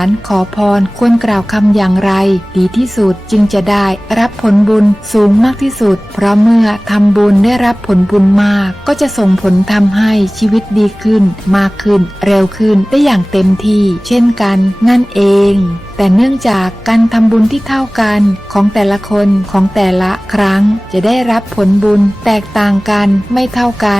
านขอพรควรกล่าวคำอย่างไร ดีที่สุดจึงจะได้รับผลบุญสูงมากที่สุด เพราะเมื่อทำบุญได้รับผลบุญมาก ก็จะส่งผลทำให้ชีวิตดีขึ้น มากขึ้น เร็วขึ้นได้อย่างเต็มที่ เช่นกัน นั่นเองแต่เนื่องจากการทำบุญที่เท่ากันของแต่ละคนของแต่ละครั้ง จะได้รับผลบุญแตกต่างกันไม่เท่ากั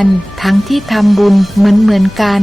น ทั้งที่ทำบุญเหมือนเหมือนกัน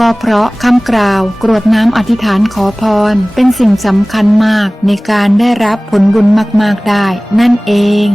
ก็เพราะคำกล่าวกรวดน้ำอธิษฐานขอพร เป็นสิ่งสำคัญมากในการได้รับผลบุญมากๆได้ นั่นเอง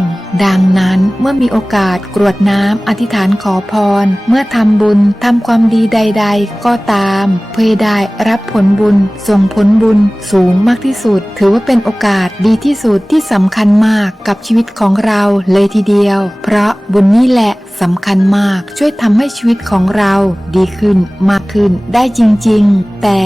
ดังนั้นเมื่อมีโอกาสกรวดน้ำอธิษฐานขอพร เมื่อทำบุญทำความดีใด ๆ ก็ตาม เพื่อได้รับผลบุญ ส่งผลบุญสูงมากที่สุด ถือว่าเป็นโอกาสดีที่สุดที่สำคัญมากกับชีวิตของเราเลยทีเดียว เพราะบุญนี่แหละ สำคัญมากช่วยทำให้ชีวิตของเราดีขึ้นมากขึ้นได้จริง ๆ แต่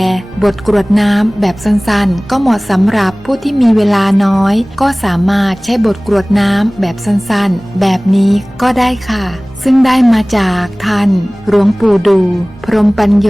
บทกรวดน้ำแบบสั้นๆ ก็เหมาะสำหรับผู้ที่มีเวลาน้อย ก็สามารถใช้บทกรวดน้ำแบบสั้นๆ แบบนี้ก็ได้ค่ะ ซึ่งได้มาจากท่านหลวงปู่ดู พรหมปัญโย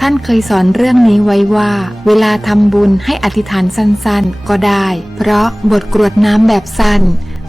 ท่านเคยสอนเรื่องนี้ไว้ว่า เวลาทำบุญให้อธิษฐานสั้นๆ ก็ได้ เพราะบทกรวดน้ำแบบสั้น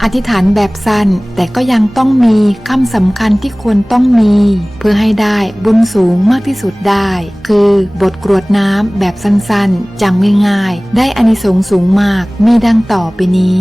อธิษฐานแบบสั้นแต่ก็ยังต้องมีคำสำคัญที่ควรต้องมี เพื่อให้ได้บุญสูงมากที่สุดได้ คือบทกรวดน้ำแบบสั้นๆจำง่ายๆ ได้อานิสงส์สูงมากมีดังต่อไปนี้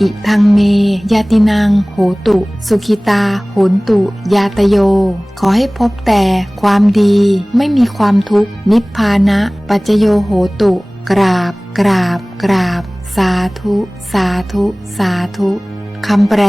อิทังเม ยาตินัง โหตุ สุขิตา โหนตุ ยาตโย ขอให้พบแต่ความดี ไม่มีความทุกข์ นิพพานะ ปัจโยโหตุ กราบ กราบ กราบ สาธุ สาธุ สาธุคำแปล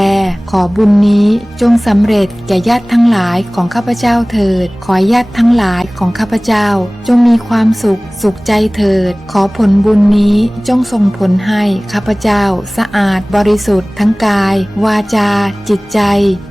ขอบุญนี้จงสำเร็จแก่ญาติทั้งหลายของข้าพเจ้าเถิด ขอญาติทั้งหลายของข้าพเจ้า จงมีความสุขสุขใจเถิด ขอผลบุญนี้จงส่งผลให้ข้าพเจ้า สะอาดบริสุทธิ์ทั้งกาย วาจา จิตใจ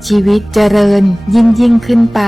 ชีวิตเจริญ ยิ่งยิ่งขึ้นไป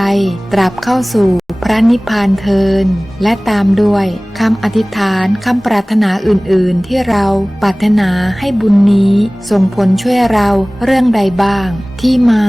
ตราบเข้าสู่ พระนิพพานเทิน และตามด้วยคำอธิษฐานคำปรารถนาอื่น ๆ ที่เราปรารถนาให้บุญนี้ส่งผลช่วยเราเรื่องใดบ้างที่มา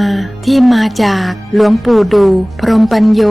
ที่มาจากหลวงปู่ดู พรมปัญโย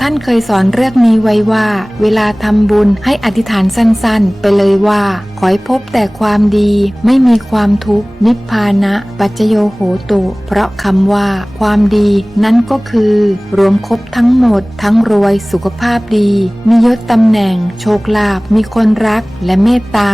ท่านเคยสอนเรื่องนี้ไว้ว่า เวลาทำบุญให้อธิษฐานสั้นๆ ไปเลยว่า ขอให้พบแต่ความดีไม่มีความทุกข์ นิพพานะปัจจโยโหตุ เพราะคำว่า ความดีนั่นก็คือ รวมครบทั้งหมด ทั้งรวยสุขภาพดี มียศตำแหน่ง โชคลาภมีคนรักและเมตตา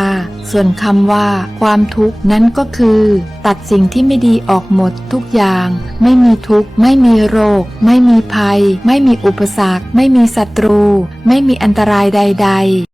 ส่วนคำว่าความทุกข์นั้นก็คือ ตัดสิ่งที่ไม่ดีออกหมดทุกอย่าง ไม่มีทุกข์ ไม่มีโรค ไม่มีภัย ไม่มีอุปสรรค ไม่มีศัตรู ไม่มีอันตรายใด ๆ